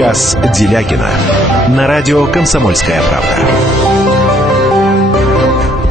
«Час Делягина» на радио «Комсомольская правда».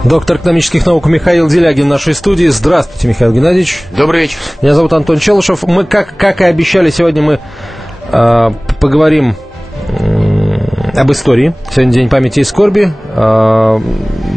Доктор экономических наук Михаил Делягин в нашей студии. Здравствуйте, Михаил Геннадьевич. Добрый вечер. Меня зовут Антон Челышев. Мы, как, как и обещали, сегодня мы э, поговорим об истории. Сегодня День памяти и скорби. А,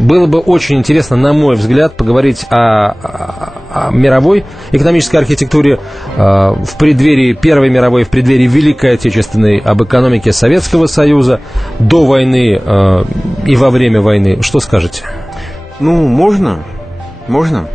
было бы очень интересно, на мой взгляд, поговорить о, о, о мировой экономической архитектуре а, в преддверии Первой мировой, в преддверии Великой Отечественной, об экономике Советского Союза до войны а, и во время войны. Что скажете? Ну, можно. Можно.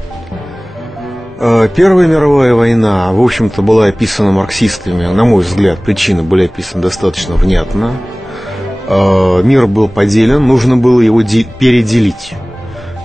Первая мировая война, в общем-то, была описана марксистами, на мой взгляд, причины были описаны достаточно внятно. Э, мир был поделен, нужно было его переделить.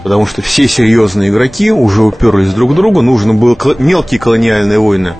Потому что все серьезные игроки уже уперлись друг к другу, нужно было мелкие колониальные войны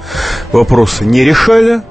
вопросы не решали.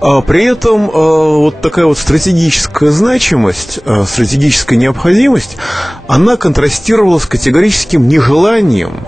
А при этом э, вот такая вот стратегическая значимость, э, стратегическая необходимость, она контрастировала с категорическим нежеланием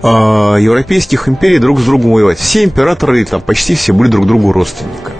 европейских империй друг с другом воевать. Все императоры там почти все были друг другу родственниками.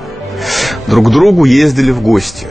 Друг к другу ездили в гости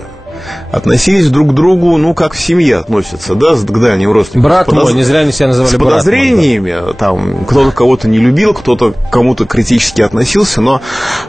относились друг к другу, ну, как в семье относятся, да, к дальним родственникам. Брат подоз... мой, не зря они себя называли С подозрениями, брат, да. там, кто-то кого-то не любил, кто-то кому-то критически относился, но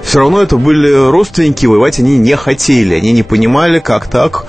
все равно это были родственники, воевать они не хотели, они не понимали, как так,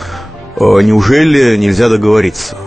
э, неужели нельзя договориться.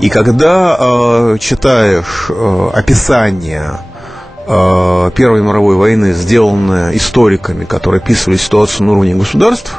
И когда э, читаешь э, описание Первой мировой войны, сделанная историками, которые описывали ситуацию на уровне государств,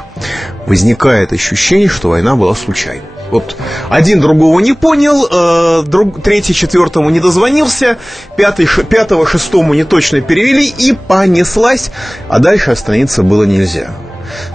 возникает ощущение, что война была случайной. Вот один другого не понял, э, друг, третий четвертому не дозвонился, пятый, пятого шестому не точно перевели и понеслась, а дальше остановиться было нельзя.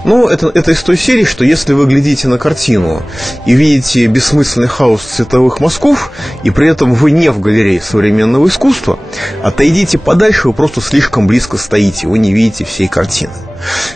Ну, это, это из той серии, что если вы глядите на картину и видите бессмысленный хаос цветовых мазков, и при этом вы не в галерее современного искусства, отойдите подальше, вы просто слишком близко стоите, вы не видите всей картины.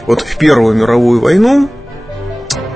Вот в Первую мировую войну,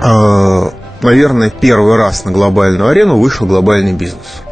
э, наверное, первый раз на глобальную арену вышел глобальный бизнес.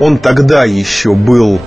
Он тогда еще был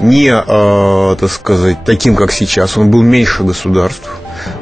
не, э, так сказать, таким, как сейчас. Он был меньше государств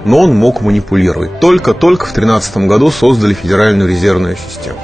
но он мог манипулировать. Только-только в 2013 году создали Федеральную резервную систему.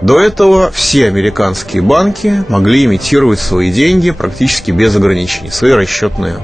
До этого все американские банки могли имитировать свои деньги практически без ограничений, свои расчетные,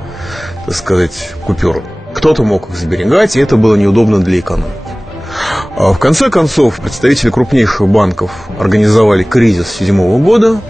так сказать, купюры. Кто-то мог их сберегать, и это было неудобно для экономики. А в конце концов, представители крупнейших банков организовали кризис седьмого года,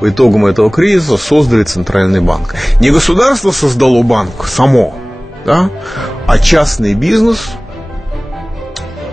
по итогам этого кризиса создали Центральный банк. Не государство создало банк само, да, а частный бизнес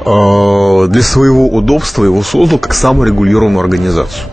э, для своего удобства его создал как саморегулируемую организацию.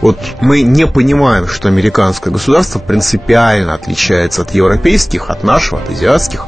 Вот мы не понимаем, что американское государство принципиально отличается от европейских, от нашего, от азиатских,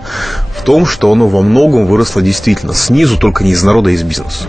в том, что оно во многом выросло действительно снизу, только не из народа, а из бизнеса.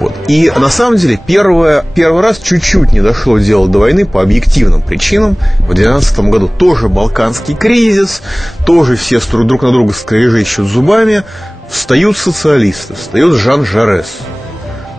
Вот. И на самом деле первое, первый раз чуть-чуть не дошло дело до войны по объективным причинам. В 2012 году тоже Балканский кризис, тоже все друг на друга скрежещут зубами. Встают социалисты, встает Жан Жарес,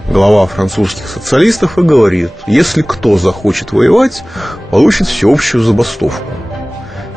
глава французских социалистов, и говорит, если кто захочет воевать, получит всеобщую забастовку.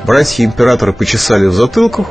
Братья императоры почесали в затылках,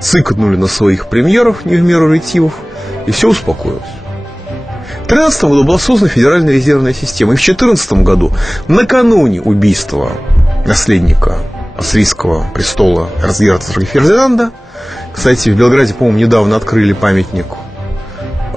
цыкнули на своих премьеров, не в меру ретивов, и все успокоилось. В 2013 году была создана Федеральная резервная система. И в 2014 году, накануне убийства наследника австрийского престола Эрцгерцога Фердинанда, кстати, в Белграде, по-моему, недавно открыли памятник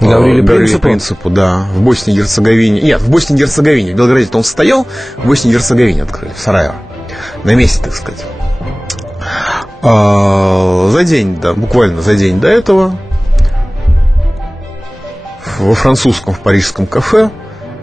Гавриле принципу? принципу, да, в Боснии и Герцеговине. Нет, в Боснии и Герцеговине. В Белграде он стоял, в Боснии и Герцеговине открыли, в Сараево. На месте, так сказать. А, за день, да, буквально за день до этого во французском, в парижском кафе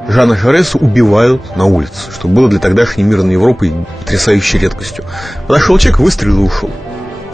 Жана Жареса убивают на улице, что было для тогдашней мирной Европы потрясающей редкостью. Подошел человек, выстрелил и ушел.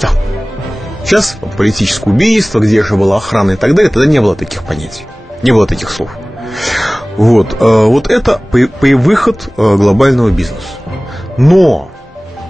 Да. Сейчас политическое убийство, где же была охрана и так далее, тогда не было таких понятий, не было таких слов. Вот, э, вот это выход э, глобального бизнеса. Но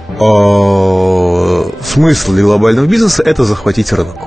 э, смысл для глобального бизнеса это захватить рынок.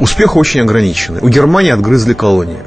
Успех очень ограниченный. У Германии отгрызли колонии.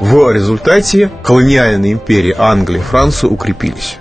В результате колониальные империи Англии и Франции укрепились.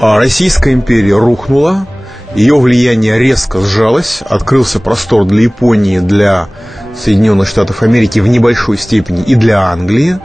А Российская империя рухнула, ее влияние резко сжалось, открылся простор для Японии, для Соединенных Штатов Америки в небольшой степени и для Англии,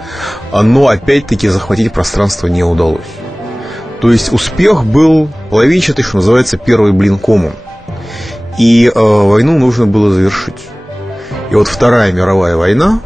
но опять-таки захватить пространство не удалось. То есть успех был половинчатый, что называется, первый блин комом. И э, войну нужно было завершить. И вот Вторая мировая война,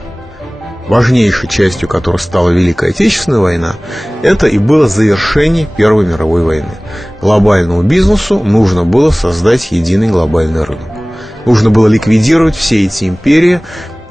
важнейшей частью которой стала Великая Отечественная война, это и было завершение Первой мировой войны. Глобальному бизнесу нужно было создать единый глобальный рынок. Нужно было ликвидировать все эти империи,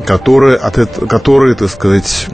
которые, от, которые так сказать,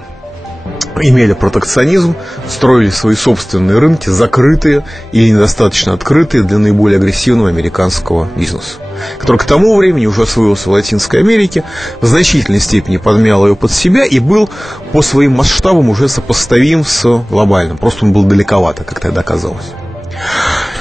имели протекционизм, строили свои собственные рынки, закрытые или недостаточно открытые для наиболее агрессивного американского бизнеса который к тому времени уже освоился в Латинской Америке, в значительной степени подмял ее под себя и был по своим масштабам уже сопоставим с глобальным. Просто он был далековато, как тогда казалось.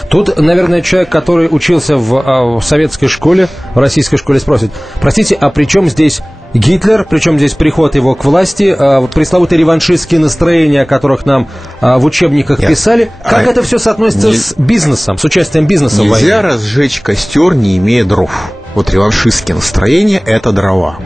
Тут, наверное, человек, который учился в, а, в советской школе, в российской школе, спросит, простите, а при чем здесь Гитлер, причем здесь приход его к власти, вот пресловутые реваншистские настроения, о которых нам э, в учебниках Нет. писали. Как а это все соотносится не... с бизнесом, с участием бизнеса Нельзя в войне? разжечь костер, не имея дров. Вот реваншистские настроения – это дрова.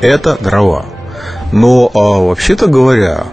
Это дрова. Но а, вообще-то говоря,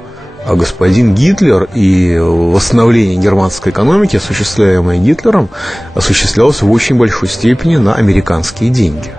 а господин Гитлер и восстановление германской экономики, осуществляемое Гитлером, осуществлялось в очень большой степени на американские деньги.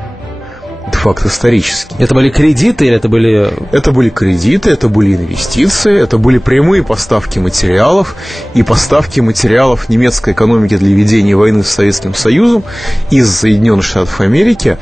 Это факт исторический. Это были кредиты или это были... Это были кредиты, это были инвестиции, это были прямые поставки материалов и поставки материалов немецкой экономики для ведения войны с Советским Союзом из Соединенных Штатов Америки.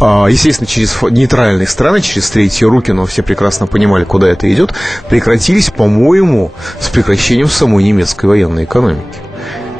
А, естественно, через нейтральные страны, через третьи руки, но все прекрасно понимали, куда это идет, прекратились, по-моему, с прекращением самой немецкой военной экономики.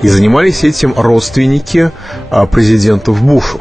И занимались этим родственники а, президентов Бушев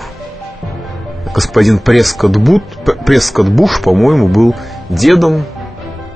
господин Прескотт, Бут, Прескотт Буш, по-моему, был дедом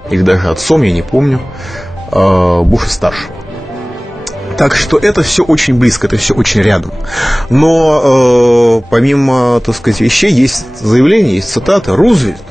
или даже отцом, я не помню, а, Буша старшего. Так что это все очень близко, это все очень рядом. Но э, помимо, так сказать, вещей есть заявление, есть цитата. Рузвельт,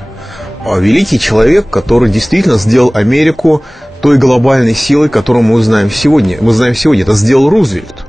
а, великий человек, который действительно сделал Америку той глобальной силой, которую мы знаем сегодня. Мы знаем сегодня, это сделал Рузвельт.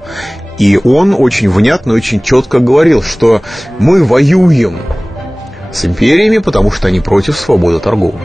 И он очень внятно, очень четко говорил, что мы воюем с империями, потому что они против свободы торговли.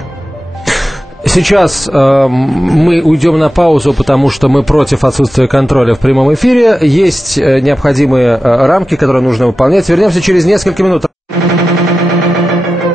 Сейчас э, мы уйдем на паузу, потому что мы против отсутствия контроля в прямом эфире. Есть э, необходимые э, рамки, которые нужно выполнять. Вернемся через несколько минут.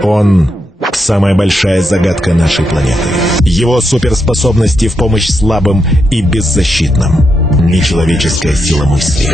Он самая большая загадка нашей планеты. Его суперспособности в помощь слабым и беззащитным. Нечеловеческая сила мысли.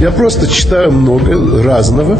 Я просто читаю много разного.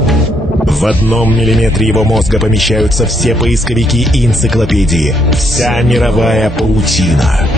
В одном миллиметре его мозга помещаются все поисковики и энциклопедии. Вся мировая паутина.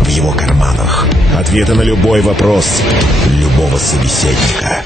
В его карманах. Ответы на любой вопрос любого собеседника.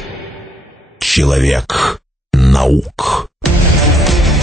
Человек наук.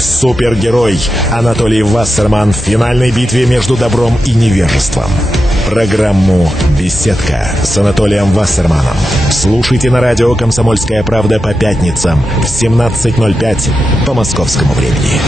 Супергерой Анатолий Вассерман в финальной битве между добром и невежеством. Программу «Беседка» с Анатолием Вассерманом. Слушайте на радио «Комсомольская правда» по пятницам в 17.05 по московскому времени.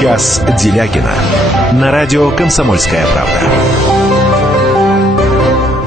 Час Делягина на радио «Комсомольская правда».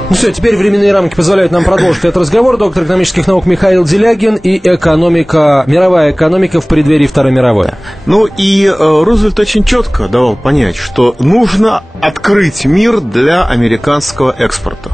Ну все, теперь временные рамки позволяют нам продолжить этот разговор. Доктор экономических наук Михаил Делягин и экономика, мировая экономика в преддверии Второй мировой. Ну и э, Рузвельт очень четко давал понять, что нужно открыть мир для американского экспорта.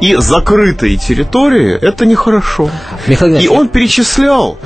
И закрытые территории это нехорошо. Михаил и он перечислял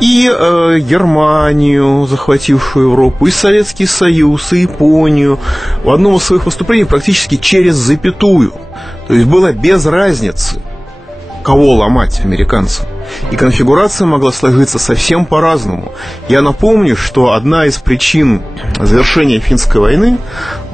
и э, Германию, захватившую Европу, и Советский Союз, и Японию в одном из своих выступлений практически через запятую. То есть было без разницы, кого ломать американцам. И конфигурация могла сложиться совсем по-разному. Я напомню, что одна из причин завершения финской войны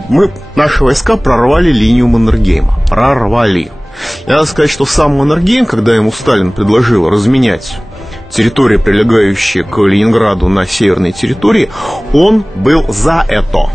мы, наши войска прорвали линию Маннергейма. Прорвали. И надо сказать, что сам Маннергейм, когда ему Сталин предложил разменять территории, прилегающие к Ленинграду на северной территории, он был за это.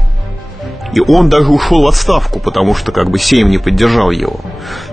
И он даже ушел в отставку, потому что как бы Сейм не поддержал его.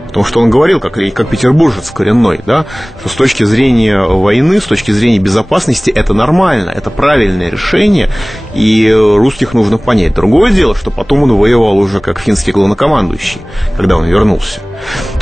Потому что он говорил, как, как петербуржец коренной, да, что с точки зрения войны, с точки зрения безопасности, это нормально, это правильное решение, и русских нужно понять. Другое дело, что потом он воевал уже как финский главнокомандующий, когда он вернулся.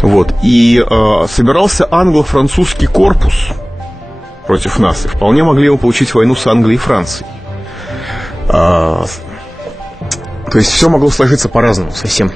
Вот. И э, собирался англо-французский корпус против нас, и вполне могли его получить войну с Англией и Францией. А, то есть все могло сложиться по-разному совсем.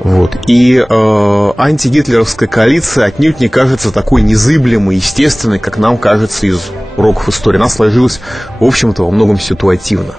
Вот. И э, антигитлеровская коалиция отнюдь не кажется такой незыблемой, естественной, как нам кажется из уроков истории. Она сложилась, в общем-то, во многом ситуативно.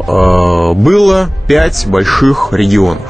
Э, было пять больших регионов.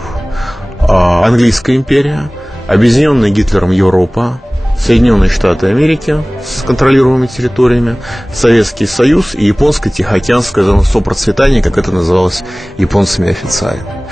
Э, Английская империя, объединенная Гитлером Европа, Соединенные Штаты Америки с контролируемыми территориями, Советский Союз и Японско-Тихоокеанское зона сопроцветания, как это называлось японцами официально.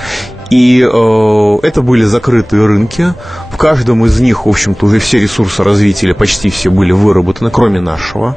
И э, это были закрытые рынки. В каждом из них, в общем-то, уже все ресурсы развития, почти все были выработаны, кроме нашего.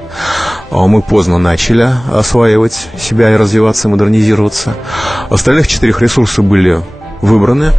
Э, мы поздно начали осваивать себя и развиваться, и модернизироваться. Остальных четырех ресурсы были выбраны.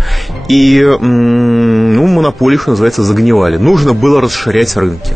И ну, монополии, что называется, загнивали. Нужно было расширять рынки.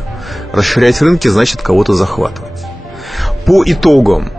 Расширять рынки значит кого-то захватывать. По итогам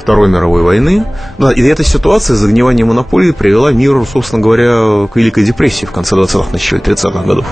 Второй мировой войны. Да, и эта ситуация загнивания монополии привела мир, собственно говоря, к Великой депрессии в конце 20-х, начале 30-х годов.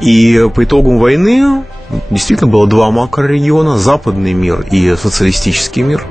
И по итогам войны действительно было два макрорегиона, западный мир и социалистический мир.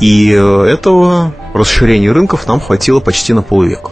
И этого расширения рынков нам хватило почти на полвека.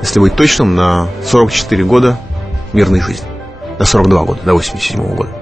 Если быть точным, на 44 года мирной жизни. На 42 года, до 87 года.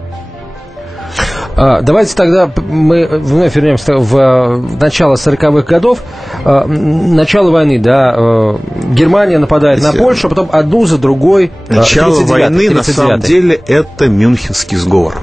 А, давайте тогда мы вновь вернемся в начало 40-х годов. А, начало войны, да, Германия нападает на Польшу, а потом одну за другой. Начало войны, на самом деле, это Мюнхенский сговор.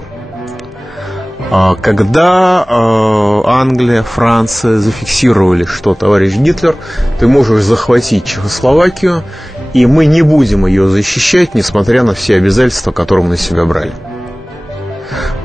Когда Англия, Франция зафиксировали, что товарищ Гитлер, ты можешь захватить Чехословакию, и мы не будем ее защищать, несмотря на все обязательства, которые мы на себя брали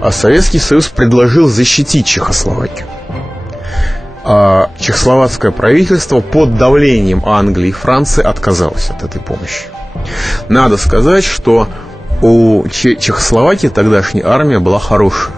а Советский Союз предложил защитить Чехословакию. А чехословацкое правительство под давлением Англии и Франции отказалось от этой помощи. Надо сказать, что у Чехословакии тогдашняя армия была хорошая.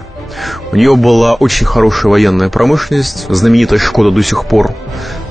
У нее была очень хорошая военная промышленность, знаменитая Шкода до сих пор,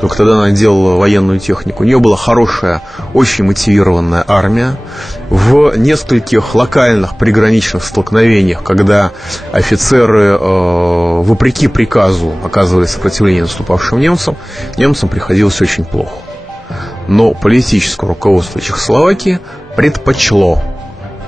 только тогда она делала военную технику. У нее была хорошая, очень мотивированная армия. В нескольких локальных приграничных столкновениях, когда офицеры, э, вопреки приказу, оказывали сопротивление наступавшим немцам, немцам приходилось очень плохо. Но политическое руководство Чехословакии предпочло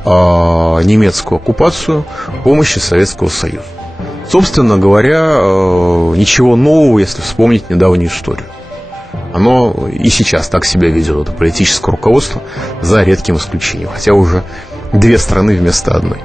немецкую оккупацию помощи Советского Союза. Собственно говоря, э, ничего нового, если вспомнить недавнюю историю. Оно и сейчас так себя ведет, это политическое руководство, за редким исключением, хотя уже две страны вместо одной.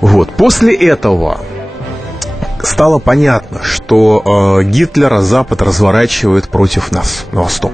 Вот. После этого стало понятно, что э, Гитлера Запад разворачивает против нас, на восток.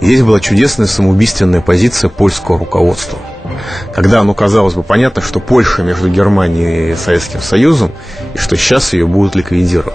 Здесь была чудесная самоубийственная позиция польского руководства – когда, ну, казалось бы, понятно, что Польша между Германией и Советским Союзом, и что сейчас ее будут ликвидировать.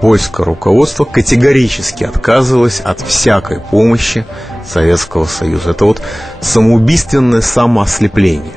Польское руководство категорически отказывалось от всякой помощи Советского Союза. Это вот самоубийственное самоослепление.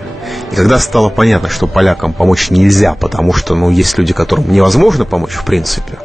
И когда стало понятно, что полякам помочь нельзя, потому что, ну, есть люди, которым невозможно помочь в принципе,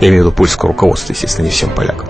я имею в виду польское руководство, естественно, не всем полякам.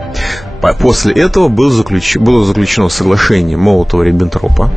После этого заключено, было заключено соглашение Молотова-Риббентропа,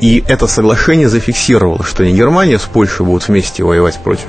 и это соглашение зафиксировало, что не Германия с Польшей будут вместе воевать против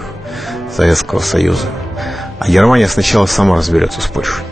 Советского Союза, а Германия сначала сама разберется с Польшей.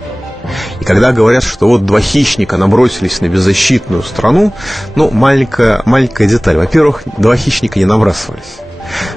И когда говорят, что вот два хищника набросились на беззащитную страну, ну, маленькая, маленькая деталь. Во-первых, два хищника не набрасывались.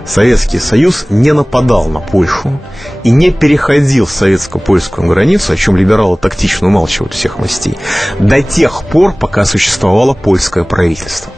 Советский Союз не нападал на Польшу и не переходил советско-польскую границу, о чем либералы тактично умалчивают всех мастей, до тех пор, пока существовало польское правительство.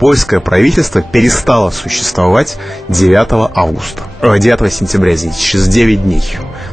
Польское правительство перестало существовать 9 августа, 9 э, сентября, извините, через 9 дней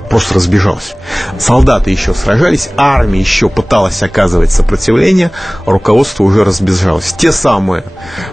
просто разбежалась. Солдаты еще сражались, армия еще пыталась оказывать сопротивление, руководство уже разбежалось. Те самые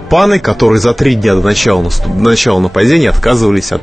паны, которые за три дня до начала, до начала нападения отказывались от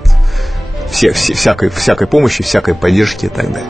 всех, всякой, всякой помощи, всякой поддержки и так далее.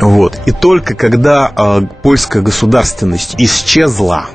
Вот. И только когда э, польская государственность исчезла,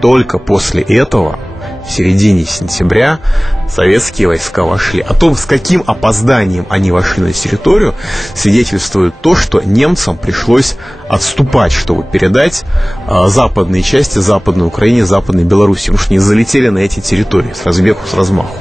только после этого в середине сентября советские войска вошли. О том, с каким опозданием они вошли на территорию, свидетельствует то, что немцам пришлось отступать, чтобы передать э, западные части Западной Украине, Западной Белоруссии, потому что не залетели на эти территории с разбегу, с размаху.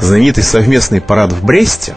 Знаменитый совместный парад в Бресте,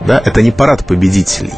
да, это не парад победителей,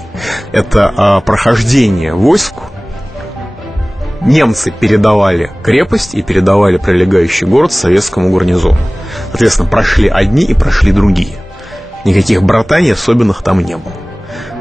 это а, прохождение войск немцы передавали крепость и передавали прилегающий город советскому гарнизону. Соответственно, прошли одни и прошли другие. Никаких братаний особенных там не было.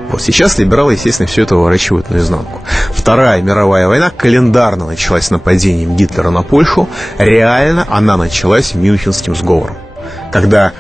Вот сейчас либералы, естественно, все это выворачивают наизнанку. Вторая мировая война календарно началась нападением Гитлера на Польшу. Реально она началась Мюнхенским сговором. Когда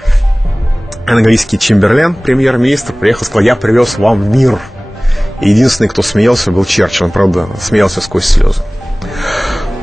английский Чемберлен, премьер-министр, приехал и сказал, я привез вам мир – единственный, кто смеялся, был Черчилль. Он, правда, смеялся сквозь слезы.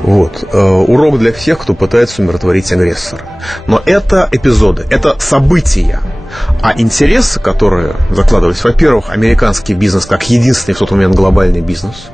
Вот. Э, урок для всех, кто пытается умиротворить агрессора. Но это эпизоды, это события. А интересы, которые закладывались, во-первых, американский бизнес как единственный в тот момент глобальный бизнес.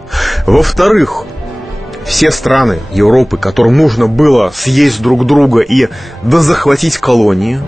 Во-вторых, все страны Европы, которым нужно было съесть друг друга и дозахватить колонии.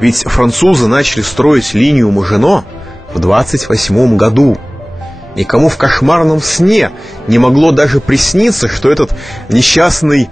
Ведь французы начали строить линию Мажино в 28 году. Никому в кошмарном сне не могло даже присниться, что этот несчастный...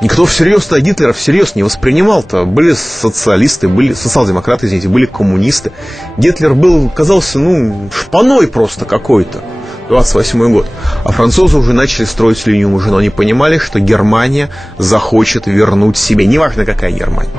Никто всерьез-то Гитлера всерьез не воспринимал-то. Были социалисты, были социал-демократы, извините, были коммунисты. Гитлер был, казался, ну, шпаной просто какой-то. 28 год. А французы уже начали строить линию Мужино. Они понимали, что Германия захочет вернуть себе. Неважно, какая Германия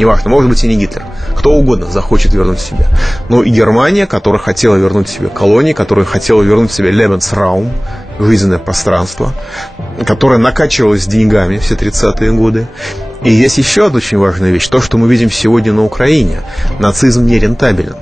неважно, может быть и не Гитлер, кто угодно захочет вернуть себя. Но и Германия, которая хотела вернуть себе колонии, которая хотела вернуть себе Lebensraum, жизненное пространство, которая накачивалась деньгами все 30-е годы. И есть еще одна очень важная вещь. То, что мы видим сегодня на Украине. Нацизм не рентабелен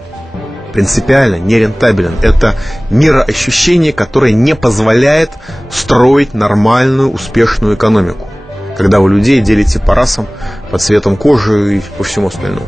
принципиально нерентабелен. Это мироощущение, которое не позволяет строить нормальную, успешную экономику когда вы людей делите по расам, по цветам кожи и по всему остальному.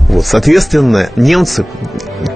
Вот, соответственно, немцы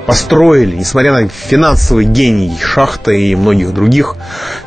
построили, несмотря на финансовый гений Шахта и многих других,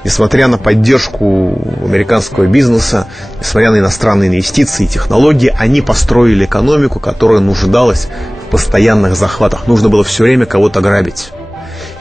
несмотря на поддержку американского бизнеса, несмотря на иностранные инвестиции и технологии, они построили экономику, которая нуждалась в постоянных захватах. Нужно было все время кого-то грабить.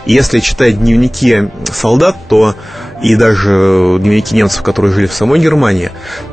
И если читать дневники солдат, то и даже дневники немцев, которые жили в самой Германии,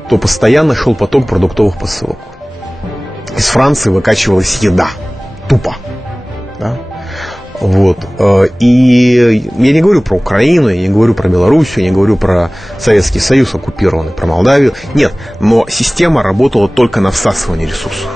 то постоянно шел поток продуктовых посылок. Из Франции выкачивалась еда. Тупо. Да? Вот. Э, и я не говорю про Украину, я не говорю про Белоруссию, я не говорю про Советский Союз оккупированный, про Молдавию. Нет, но система работала только на всасывании ресурсов.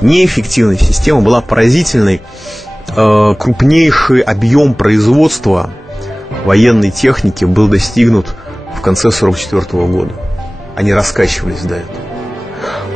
Неэффективная система была поразительной. Э, крупнейший объем производства военной техники был достигнут в конце 1944 года. Они раскачивались до этого.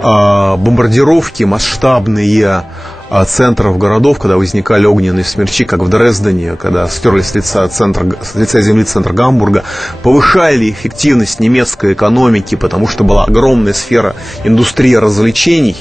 А бомбардировки масштабные а, центров городов, когда возникали огненные смерчи, как в Дрездене, когда стерли с лица, центр, с лица земли центр Гамбурга, повышали эффективность немецкой экономики, потому что была огромная сфера индустрии развлечений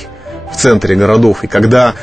в центре городов. И когда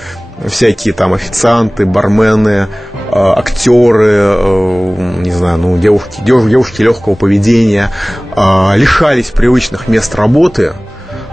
всякие там официанты, бармены, э, актеры, э, не знаю, ну, девушки, девушки легкого поведения э, лишались привычных мест работы,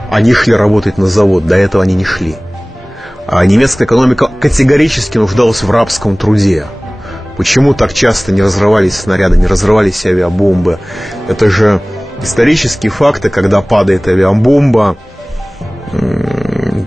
они шли работать на завод, до этого они не шли. А немецкая экономика категорически нуждалась в рабском труде. Почему так часто не разрывались снаряды, не разрывались авиабомбы? Это же исторические факты, когда падает авиабомба,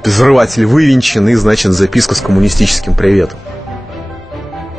взрыватель вывинчен, и, значит, записка с коммунистическим приветом.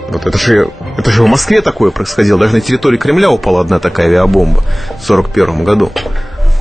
Вот это же, это же в Москве такое происходило. Даже на территории Кремля упала одна такая авиабомба в 1941 году.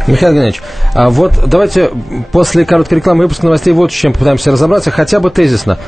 Михаил Геннадьевич, а вот давайте после короткой рекламы выпуска новостей вот с чем попытаемся разобраться, хотя бы тезисно.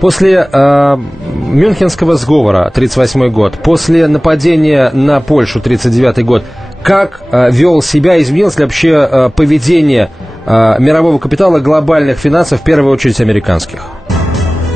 После э, Мюнхенского сговора 1938 год, после нападения на Польшу 1939 год, как э, вел себя, изменилось ли вообще э, поведение мирового капитала, глобальных финансов, в первую очередь американских?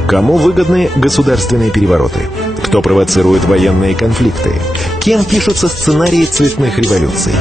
Кому выгодны государственные перевороты? Кто провоцирует военные конфликты? Кем пишутся сценарии цветных революций?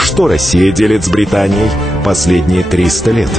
Что Россия делит с Британией последние 300 лет?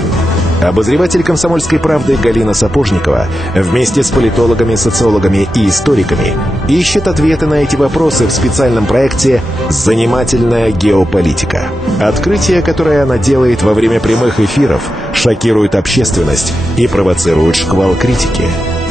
Обозреватель «Комсомольской правды» Галина Сапожникова вместе с политологами, социологами и историками ищет ответы на эти вопросы в специальном проекте «Занимательная геополитика». Открытие, которое она делает во время прямых эфиров, шокирует общественность и провоцирует шквал критики.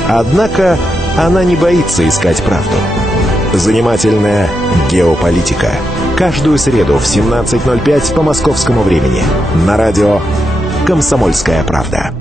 Однако она не боится искать правду. «Занимательная геополитика». Каждую среду в 17.05 по московскому времени на радио «Комсомольская правда».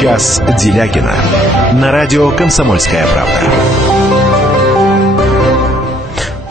Час Делягина на радио «Комсомольская правда».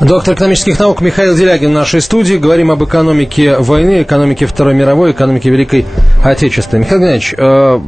Доктор экономических наук Михаил Делягин в нашей студии. Говорим об экономике войны, экономике Второй мировой, экономике Великой Отечественной. Михаил Геннадьевич, э,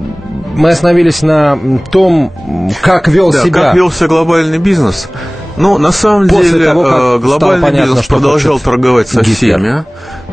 мы остановились на том, как вел да, себя... как велся глобальный бизнес. Ну, на самом После деле, того, э, глобальный понятно, бизнес продолжал торговать со Гитлер. всеми,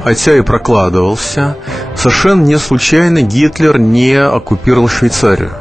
хотя и прокладывался. Совершенно не случайно Гитлер не оккупировал Швейцарию.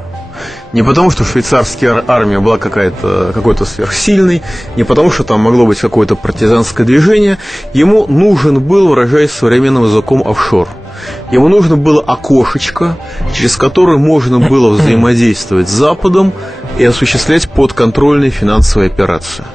Не потому, что швейцарская ар- армия была какая-то, какой-то сверхсильной, не потому, что там могло быть какое-то партизанское движение. Ему нужен был, выражаясь современным языком, офшор. Ему нужно было окошечко, через которое можно было взаимодействовать с Западом и осуществлять подконтрольные финансовые операции.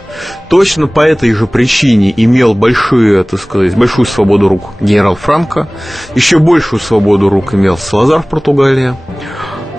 Точно по этой же причине имел большую, так сказать, большую свободу рук генерал Франко, еще большую свободу рук имел Салазар в Португалии.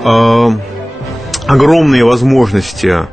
А, огромные возможности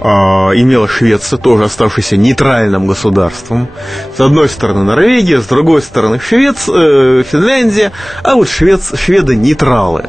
имела Швеция, тоже оставшаяся нейтральным государством. С одной стороны Норвегия, с другой стороны Швец, э, Финляндия, а вот швец, шведы нейтралы.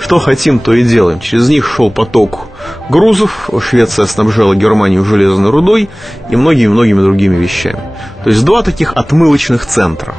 Что хотим, то и делаем. Через них шел поток грузов, Швеция снабжала Германию железной рудой и многими-многими другими вещами. То есть два таких отмылочных центра.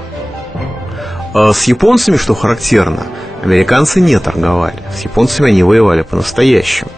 А С японцами, что характерно, американцы не торговали. С японцами они воевали по-настоящему.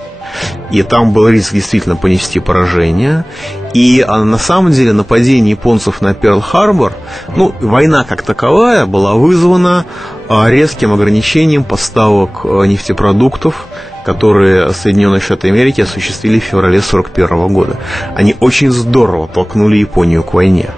И там был риск действительно понести поражение. И а, на самом деле нападение японцев на Перл-Харбор, ну, война как таковая была вызвана а, резким ограничением поставок а, нефтепродуктов, которые Соединенные Штаты Америки осуществили в феврале 1941 года. Они очень здорово толкнули Японию к войне.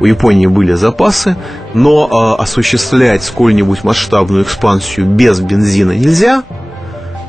У Японии были запасы, но а, осуществлять сколь-нибудь масштабную экспансию без бензина нельзя.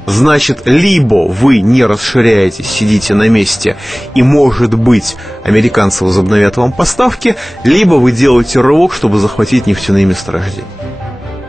Значит, либо вы не расширяетесь, сидите на месте, и, может быть, американцы возобновят вам поставки, либо вы делаете рывок, чтобы захватить нефтяные месторождения.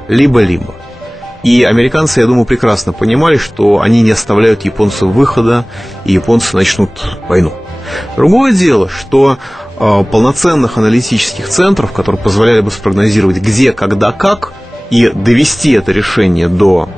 Либо-либо. И американцы, я думаю, прекрасно понимали, что они не оставляют японцев выхода, и японцы начнут войну. Другое дело, что э, полноценных аналитических центров, которые позволяли бы спрогнозировать где, когда, как, и довести это решение до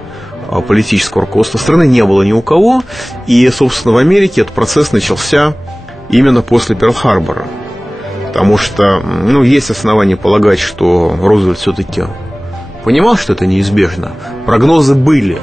политического руководства страны, не было ни у кого. И, собственно, в Америке этот процесс начался именно после Перл-Харбора. Потому что, ну, есть основания полагать, что Рузвельт все-таки понимал, что это неизбежно. Прогнозы были,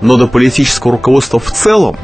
но до политического руководства в целом,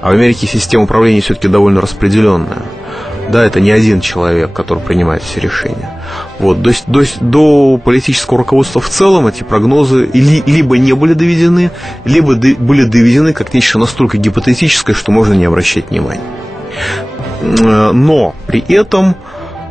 а в Америке система управления все-таки довольно распределенная. Да, это не один человек, который принимает все решения. Вот, до, до, до политического руководства в целом эти прогнозы ли, либо не были доведены, либо ды- были доведены как нечто настолько гипотетическое, что можно не обращать внимания. Но при этом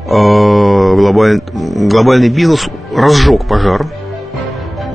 э, глобаль- глобальный бизнес разжег пожар,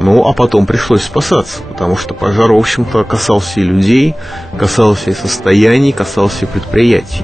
ну, а потом пришлось спасаться, потому что пожар, в общем-то, касался и людей, касался и состояний, касался и предприятий.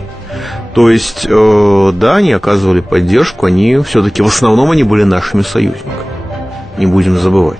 То есть, э, да, они оказывали поддержку, они все-таки в основном они были нашими союзниками. Не будем забывать.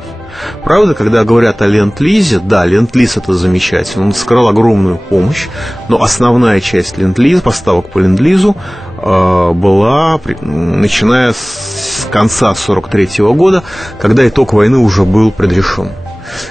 Правда, когда говорят о ленд-лизе, да, ленд-лиз это замечательно, он сыграл огромную помощь, но основная часть ленд-лиза, поставок по ленд-лизу э, была, при- начиная с конца 43 года, когда итог войны уже был предрешен.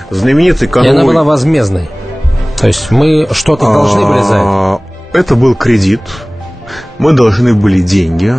Знаменитый И конвой... она была возмездной. То есть мы что-то должны были за это. Это был кредит. Мы должны были деньги.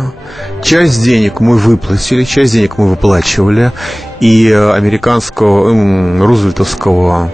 Часть денег мы выплатили, часть денег мы выплачивали. И американского, рузвельтовского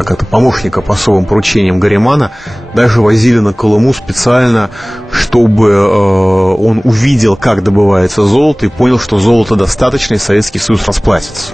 как это, помощника по особым поручениям Гарримана даже возили на Колыму специально, чтобы э, он увидел, как добывается золото, и понял, что золота достаточно, и Советский Союз расплатится.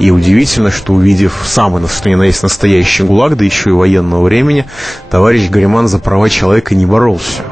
И удивительно, что увидев самый, что ни на есть настоящий ГУЛАГ, да еще и военного времени, товарищ Гарриман за права человека не боролся.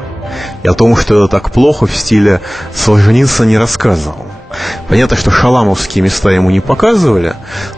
И о том, что это так плохо в стиле Солженицына не рассказывал. Понятно, что шаламовские места ему не показывали,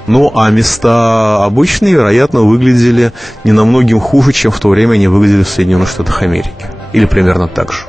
ну а места обычные, вероятно, выглядели не намногим хуже, чем в то время они выглядели в Соединенных Штатах Америки. Или примерно так же.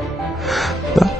Да?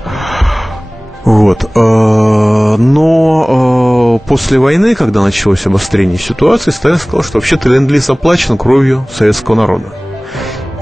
Вот. Э, но э, после войны, когда началось обострение ситуации, Сталин сказал, что вообще-то ленд-лиз оплачен кровью советского народа.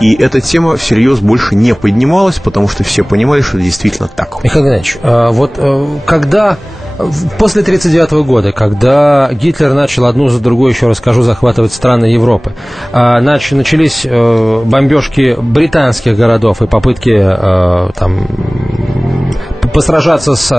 И эта тема всерьез больше не поднималась, потому что все понимали, что это действительно так. Михаил Геннадьевич, а вот э, когда После 1939 года, когда Гитлер начал одну за другой, еще расскажу, захватывать страны Европы, нач, начались э, бомбежки британских городов и попытки э, там, посражаться с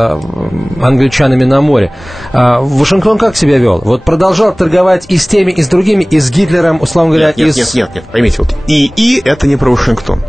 англичанами на море. А Вашингтон как себя вел? Вот продолжал торговать и с теми, и с другими, и с Гитлером, условно говоря, нет, нет, и с... Нет, нет, нет, поймите, вот и, и это не про Вашингтон.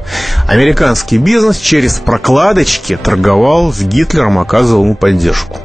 Американский бизнес через прокладочки торговал с Гитлером, оказывал ему поддержку.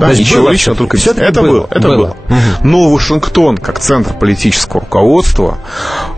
Да, есть ничего было личного, только все это было, было, это было. было. Но Вашингтон, как центр политического руководства,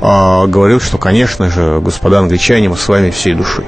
э, говорил, что, конечно же, господа англичане, мы с вами всей душой.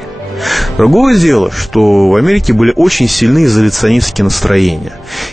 Другое дело, что в Америке были очень сильные изоляционистские настроения.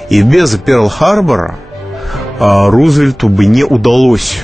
И без Перл-Харбора э, Рузвельту бы не удалось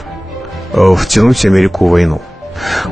э, втянуть Америку в войну.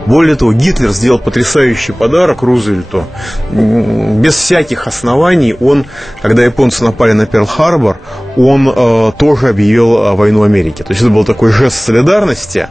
Более того, Гитлер сделал потрясающий подарок Рузвельту. Без всяких оснований он, когда японцы напали на Перл-Харбор, он э, тоже объявил э, войну Америке. То есть это был такой жест солидарности.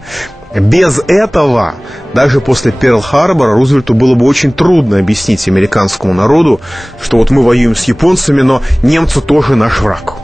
Без этого, даже после Перл-Харбора, Рузвельту было бы очень трудно объяснить американскому народу, что вот мы воюем с японцами, но немцы тоже наш враг.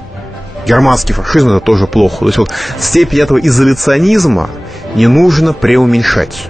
Германский фашизм это тоже плохо. То есть вот степень этого изоляционизма не нужно преуменьшать.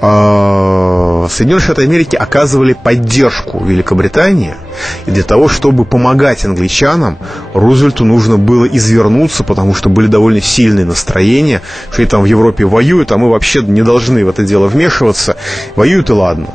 А, Соединенные Штаты Америки оказывали поддержку Великобритании, и для того, чтобы помогать англичанам, Рузвельту нужно было извернуться, потому что были довольно сильные настроения, что они там в Европе воюют, а мы вообще не должны в это дело вмешиваться. Воюют и ладно.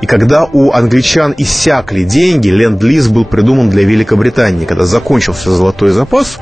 И когда у англичан иссякли деньги, ленд-лиз был придуман для Великобритании. Когда закончился золотой запас,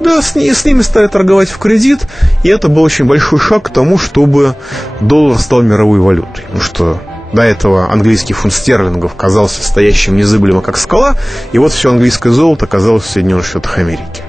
да, с, с ними стали торговать в кредит, и это был очень большой шаг к тому, чтобы доллар стал мировой валютой. Потому что до этого английский фунт стерлингов казался стоящим незыблемо, как скала, и вот все английское золото оказалось в Соединенных Штатах Америки.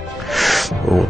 Вот.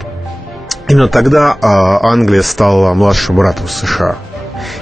Именно тогда а, Англия стала младшим братом США.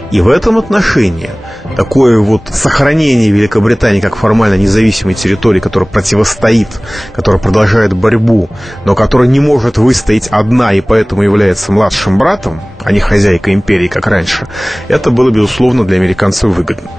И в этом отношении такое вот сохранение Великобритании как формально независимой территории, которая противостоит, которая продолжает борьбу, но которая не может выстоять одна и поэтому является младшим братом, а не хозяйкой империи, как раньше, это было, безусловно, для американцев выгодно.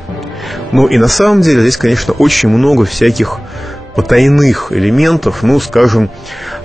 Ну и на самом деле здесь, конечно, очень много всяких потайных элементов. Ну, скажем,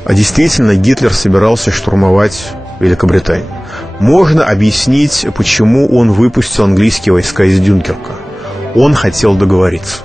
действительно Гитлер собирался штурмовать Великобританию можно объяснить, почему он выпустил английские войска из Дюнкерка. Он хотел договориться.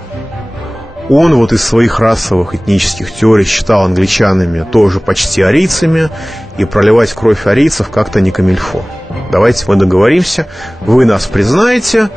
Он вот из своих расовых этнических теорий считал англичанами тоже почти арийцами, и проливать кровь арийцев как-то не камильфо. Давайте мы договоримся, вы нас признаете,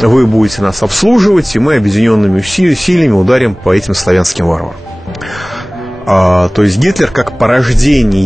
вы будете нас обслуживать, и мы объединенными усилиями ударим по этим славянским варварам. А, то есть Гитлер как порождение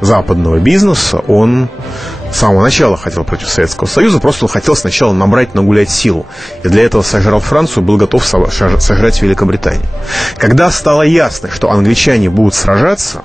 западного бизнеса, он с самого начала хотел против Советского Союза, просто он хотел сначала набрать, нагулять силу. И для этого сожрал Францию, был готов сожрать Великобританию. Когда стало ясно, что англичане будут сражаться,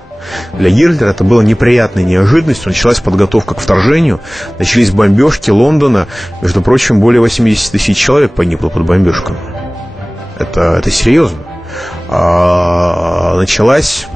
для Гитлера это было неприятной неожиданностью. Началась подготовка к вторжению, начались бомбежки Лондона. Между прочим, более 80 тысяч человек погибло под бомбежками. Это, это серьезно. А, началась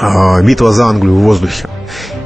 а, битва за Англию в воздухе.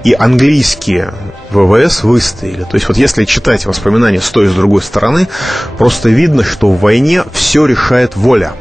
И английские ВВС выстояли. То есть вот если читать воспоминания с той и с другой стороны, просто видно, что в войне все решает воля.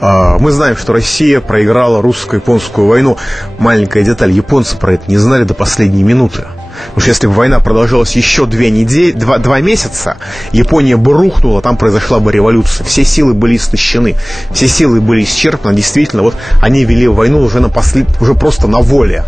А, мы знаем, что Россия проиграла русско-японскую войну. Маленькая деталь, японцы про это не знали до последней минуты. Потому что если бы война продолжалась еще две недели, два, два месяца, Япония бы рухнула, там произошла бы революция. Все силы были истощены, все силы были исчерпаны. Действительно, вот они вели войну уже, на послед... уже просто на воле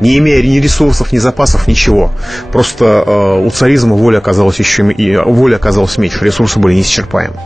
не имея ни ресурсов, ни запасов, ничего. Просто э, у царизма воля оказалась еще и воля оказалась меньше, ресурсы были неисчерпаемы.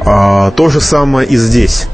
А, то же самое и здесь.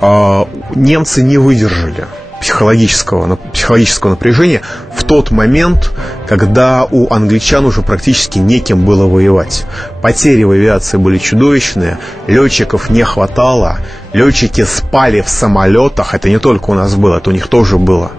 А, немцы не выдержали психологического, психологического напряжения в тот момент, когда у англичан уже практически неким было воевать. Потери в авиации были чудовищные, летчиков не хватало, летчики спали в самолетах, это не только у нас было, это у них тоже было.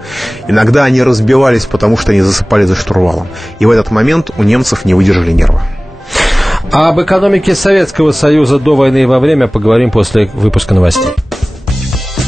Иногда они разбивались, потому что они засыпали за штурвалом. И в этот момент у немцев не выдержали нервы. Об экономике Советского Союза до войны и во время поговорим после выпуска новостей.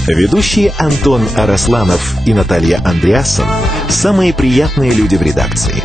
Ведущие Антон Арасланов и Наталья Андреасон – самые приятные люди в редакции.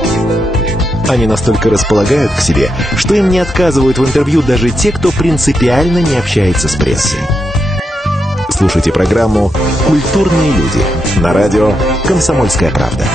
Они настолько располагают к себе, что им не отказывают в интервью даже те, кто принципиально не общается с прессой. Слушайте программу «Культурные люди» на радио «Комсомольская правда».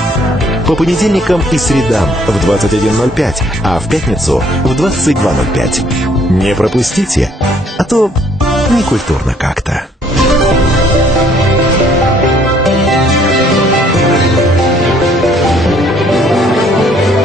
По понедельникам и средам в 21.05, а в пятницу в 22.05. Не пропустите, а то некультурно как-то.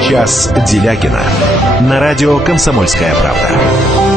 Час Делягина на радио «Комсомольская правда».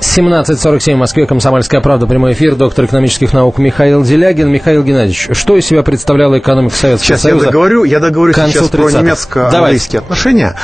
17.47 в Москве, Комсомольская правда, прямой эфир, доктор экономических наук Михаил Делягин. Михаил Геннадьевич, что из себя представляла экономика Советского сейчас Союза? Я договорю, я договорю сейчас про немецко-английские отношения.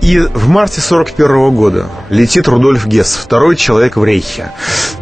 И в марте 41 года летит Рудольф Гесс, второй человек в Рейхе.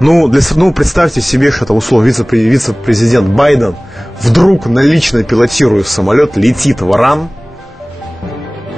Ну, для, ну представьте себе, что это условно вице-президент Байден вдруг на лично пилотируя самолет летит в Иран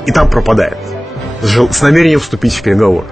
и там пропадает с намерением вступить в переговоры.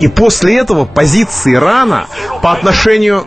И после этого позиция Ирана по отношению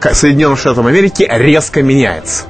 к Соединенным Штатам Америки резко меняется.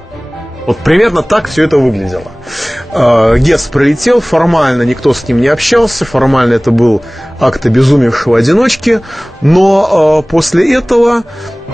Вот примерно так все это выглядело. А, Гесс прилетел, формально никто с ним не общался, формально это был акт обезумевшего одиночки, но а, после этого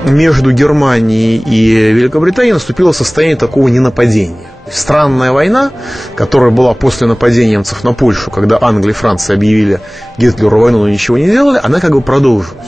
между Германией и Великобританией наступило состояние такого ненападения. Странная война, которая была после нападения немцев на Польшу, когда Англия и Франция объявили Гитлеру войну, но ничего не делали, она как бы продолжилась.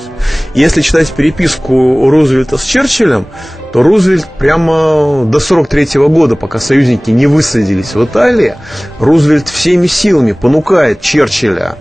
Если читать переписку Рузвельта с Черчиллем, то Рузвельт прямо до 43 -го года, пока союзники не высадились в Италии, Рузвельт всеми силами понукает Черчилля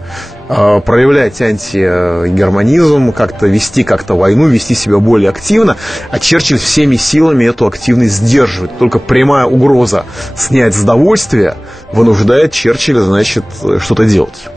а, проявлять антигерманизм, как-то вести как-то войну, вести себя более активно, а Черчилль всеми силами эту активность сдерживает. Только прямая угроза снять с довольствия вынуждает Черчилля, значит, что-то делать.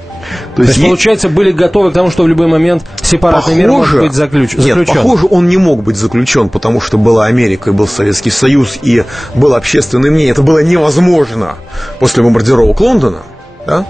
То, То есть, есть, получается, были готовы к тому, что в любой момент сепаратный похоже, мир может быть заключ... заключен? Нет, похоже, он не мог быть заключен, потому что была Америка и был Советский Союз, и было общественное мнение. Это было невозможно после бомбардировок Лондона. Да?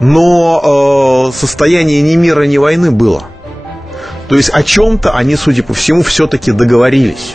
Но э, состояние ни мира, ни войны было. То есть о чем-то они, судя по всему, все-таки договорились.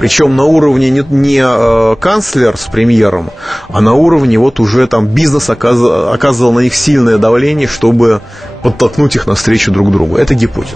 Причем на уровне не, не э, канцлер с премьером, а на уровне вот уже там бизнес оказывал, оказывал на них сильное давление, чтобы подтолкнуть их навстречу друг другу. Это гипотеза.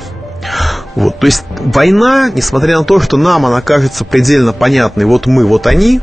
Вот, то есть война, несмотря на то, что нам она кажется предельно понятной, вот мы, вот они,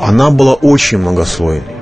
она была очень многослойной.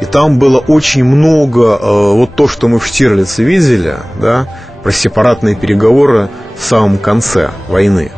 И там было очень много, э, вот то, что мы в Штирлице видели, да, про сепаратные переговоры в самом конце войны.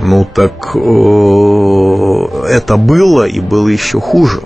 Ну так э, это было и было еще хуже.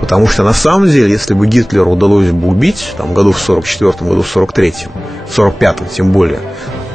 Потому что на самом деле, если бы Гитлеру удалось бы убить, там, году в 44-м, году в 43-м, 45-м тем более,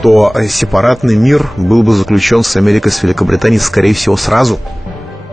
то сепаратный мир был бы заключен с Америкой, с Великобританией, скорее всего, сразу.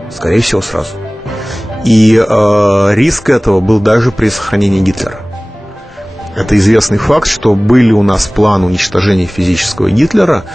Скорее всего, сразу. И э, риск этого был даже при сохранении Гитлера. Это известный факт, что были у нас планы уничтожения физического Гитлера,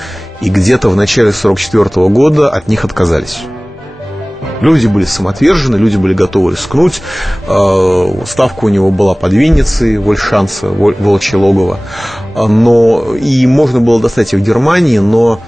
и где-то в начале 1944 года от них отказались. Люди были самоотвержены, люди были готовы рискнуть. Э, ставка у него была под Винницей, Вольшанца, Волчье логово. Но и можно было достать их в Германии, но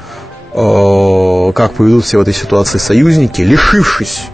э, как поведут себя в этой ситуации союзники, лишившись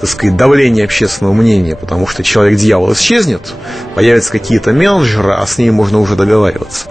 так сказать, давление общественного мнения, потому что человек-дьявол исчезнет, появятся какие-то менеджеры, а с ними можно уже договариваться.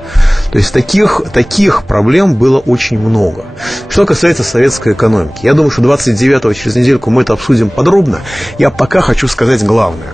То есть таких, таких проблем было очень много. Что касается советской экономики, я думаю, что 29-го через недельку мы это обсудим подробно. Я пока хочу сказать главное.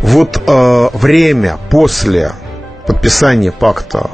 Вот э, время после подписания пакта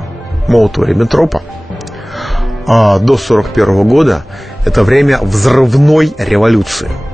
Молотова-Риббентропа э, до 1941 года это время взрывной революции –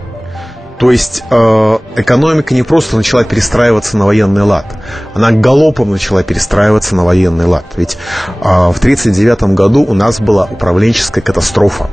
то есть э, экономика не просто начала перестраиваться на военный лад, она галопом начала перестраиваться на военный лад. Ведь э, в 1939 году у нас была управленческая катастрофа.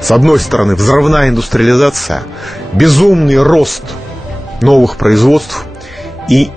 С одной стороны, взрывная индустриализация, безумный рост новых производств и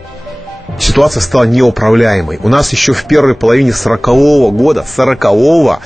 ситуация стала неуправляемой. У нас еще в первой половине 40-го года, 40-го,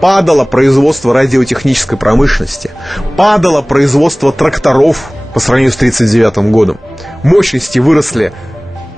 падало производство радиотехнической промышленности, падало производство тракторов по сравнению с 1939 годом. Мощности выросли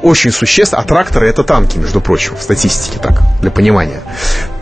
очень существенно, а тракторы это танки, между прочим, в статистике так, для понимания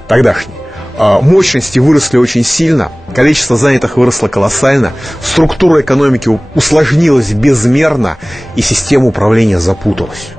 тогдашней. А, мощности выросли очень сильно, количество занятых выросло колоссально, структура экономики усложнилась безмерно, и система управления запуталась.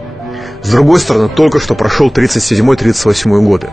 С другой стороны, только что прошел 37-38 годы.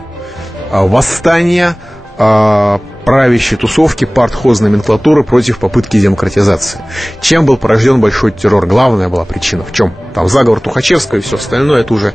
А, восстание а, правящей тусовки партхоз номенклатуры против попытки демократизации. Чем был порожден большой террор? Главная была причина в чем? Там заговор Тухачевского и все остальное, это уже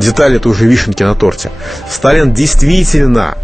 детали, это уже вишенки на торте. Сталин действительно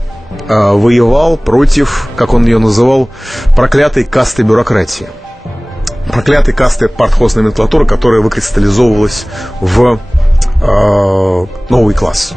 э, воевал против, как он ее называл, проклятой касты бюрократии. Проклятой касты партхоз номенклатуры, которая выкристаллизовывалась в новый класс.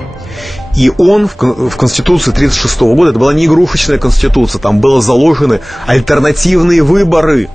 И он в, в Конституции 1936 года, это была не игрушечная Конституция, там было заложены альтернативные выборы.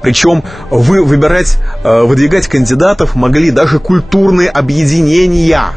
Причем вы выбирать, э, выдвигать кандидатов могли даже культурные объединения.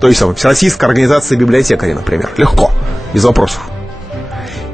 То есть там, Всероссийская организация библиотекарей, например. Легко, без вопросов.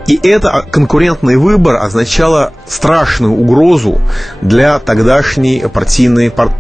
И это конкурентный выбор означало страшную угрозу для тогдашней партийной, пар,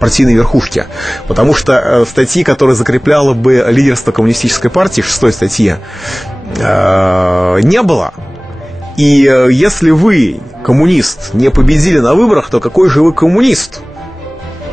партийной верхушки. Потому что э, статьи, которые закрепляла бы лидерство коммунистической партии, шестой статьи, э, не было. И э, если вы, коммунист, не победили на выборах, то какой же вы коммунист?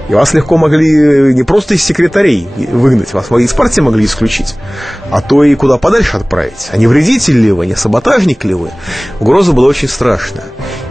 И вас легко могли не просто из секретарей выгнать, вас из партии могли исключить, а то и куда подальше отправить. А не вредитель ли вы, не саботажник ли вы? Угроза была очень страшная.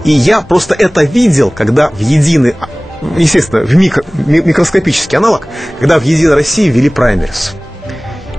И я просто это видел, когда в единый, естественно, в микро, микроскопический аналог, когда в Единой России ввели праймерис.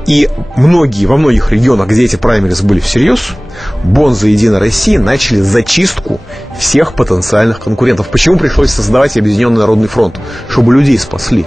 И многие, во многих регионах, где эти праймерис были всерьез, Бонза и Единая Россия начали зачистку всех потенциальных конкурентов. Почему пришлось создавать Объединенный Народный фронт? Чтобы людей спасли,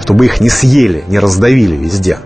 чтобы их не съели, не раздавили везде.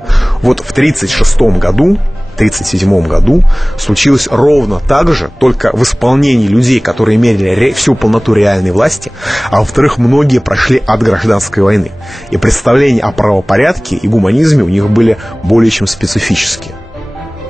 Вот в 1936 году 1937 году случилось ровно так же, только в исполнении людей, которые имели всю полноту реальной власти, а во-вторых, многие прошли от гражданской войны. И представления о правопорядке и гуманизме у них были более чем специфические.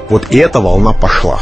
Вот и эта волна пошла.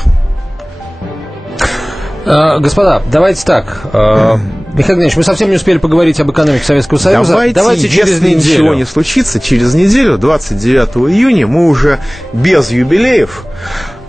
А, господа, давайте так. А, Михаил Геннадьевич, мы совсем не успели поговорить об экономике Советского Союза. Давайте, давайте через если неделю. ничего не случится, через неделю, 29 июня, мы уже без юбилеев.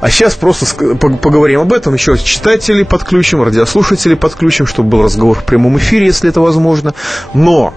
А сейчас просто поговорим об этом. Еще читателей подключим, радиослушателей подключим, чтобы был разговор в прямом эфире, если это возможно. Но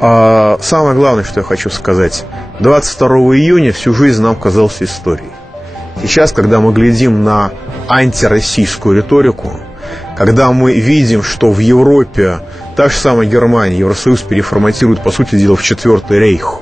а, самое главное, что я хочу сказать. 22 июня всю жизнь нам казался историей. Сейчас, когда мы глядим на антироссийскую риторику, когда мы видим, что в Европе та же самая Германия, Евросоюз переформатирует, по сути дела, в Четвертый рейх,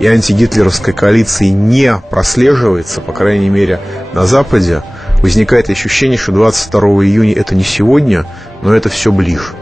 и антигитлеровской коалиции не прослеживается, по крайней мере, на Западе, возникает ощущение, что 22 июня это не сегодня, но это все ближе.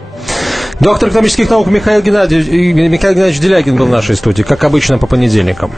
Доктор экономических наук Михаил Геннадьевич, Михаил Геннадьевич Делягин был в нашей студии, как обычно, по понедельникам.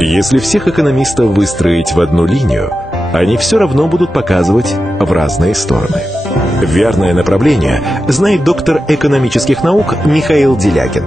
Если всех экономистов выстроить в одну линию, они все равно будут показывать в разные стороны. Верное направление знает доктор экономических наук Михаил Делякин.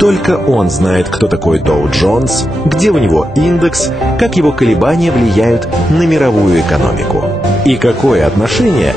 Только он знает, кто такой Доу Джонс, где у него индекс, как его колебания влияют на мировую экономику и какое отношение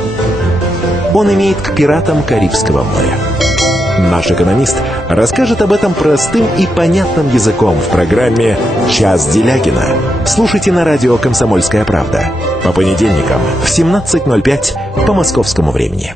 он имеет к пиратам Карибского моря. Наш экономист расскажет об этом простым и понятным языком в программе «Час Делягина». Слушайте на радио «Комсомольская правда» по понедельникам в 17.05 по московскому времени.